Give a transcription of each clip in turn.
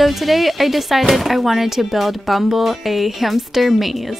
So today I decided I wanted to build Bumble a hamster maze.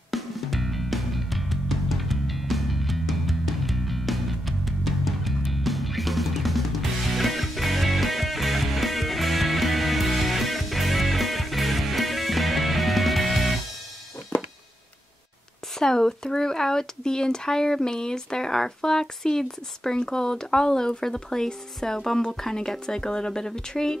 So throughout the entire maze there are flax seeds sprinkled all over the place so Bumble kind of gets like a little bit of a treat.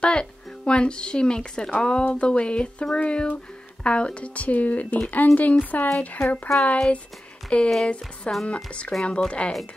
But once she makes it all the way through out to the ending side, her prize is some scrambled egg.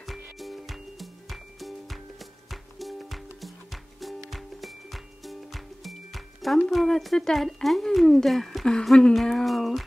Bumble, that's a dead end. Oh no.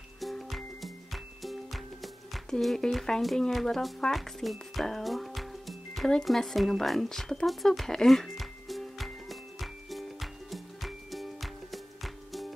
You, are you finding your little flax seeds though? You're like missing a bunch, but that's okay.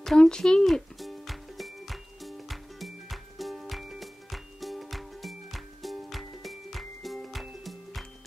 Don't cheat.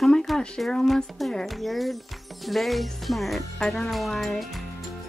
Oh my gosh, you're almost there. You're very smart. I don't know why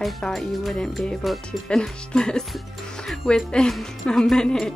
I thought you wouldn't be able to finish this within a minute.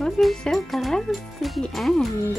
Oh, you're so close to the end.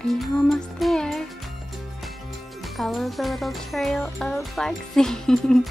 Are you almost there? Follow the little trail of flax seeds. your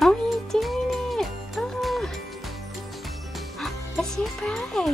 oh,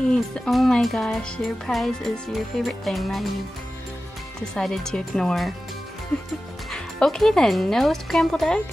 prize? Oh my gosh, your prize is your favorite thing that you decided to ignore. okay then, no scrambled egg?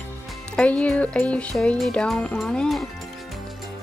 Are you are you sure you don't want it?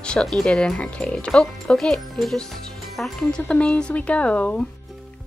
She'll eat it in her cage. Oh, okay, you're just back into the maze we go.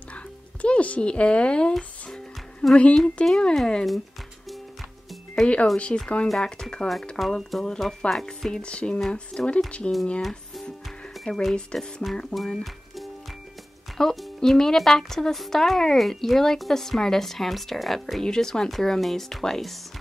There she is. What are you doing? Are you, oh, she's going back to collect all of the little flax seeds she missed. What a genius. I raised a smart one. Oh, you made it back to the start. You're like the smartest hamster ever. You just went through a maze twice.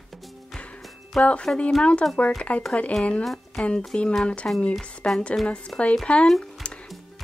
Well, for the amount of work I put in and the amount of time you've spent in this playpen,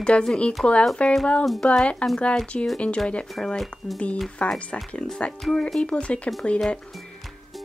doesn't equal out very well, but I'm glad you enjoyed it for like the five seconds that you were able to complete it.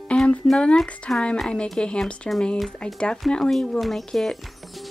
And the next time I make a hamster maze, I definitely will make it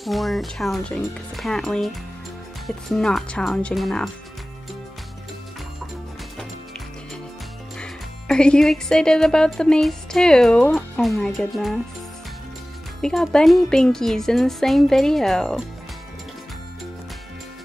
more challenging because apparently it's not challenging enough. Are you excited about the maze too? Oh my goodness. We got bunny binkies in the same video.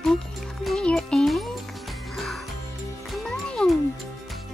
I come get your egg? Come on.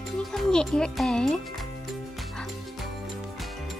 Can you come get your egg?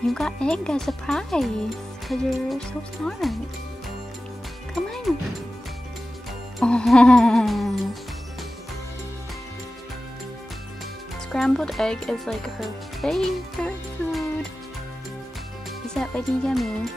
You got egg as a prize because you're so smart. Come on. Oh. Scrambled egg is like her favorite food. Is that really yummy?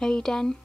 Are you done?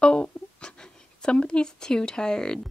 Oh, somebody's too tired.